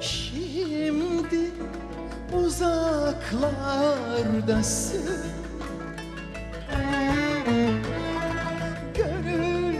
Şimdi uzaklardasın. Gönül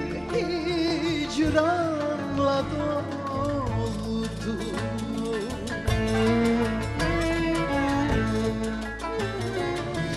hicranla doldu.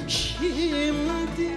Şimdi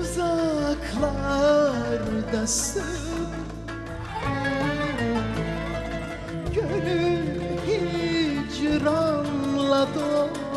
uzaklardasın Gönül hicranla doldu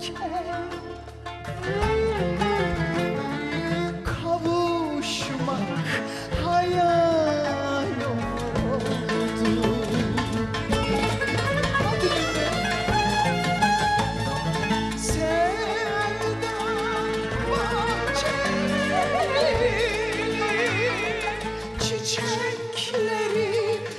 derken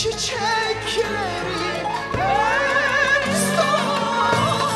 Çiçekleri hep soldu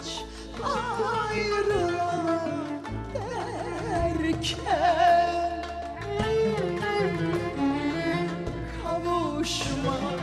hiç ayrılamam derken Kavuşmak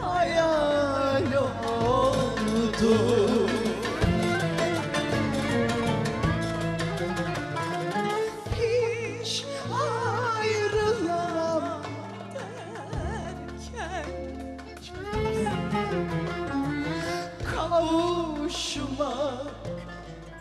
hayal oldu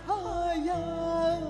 hayal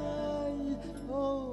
oldu.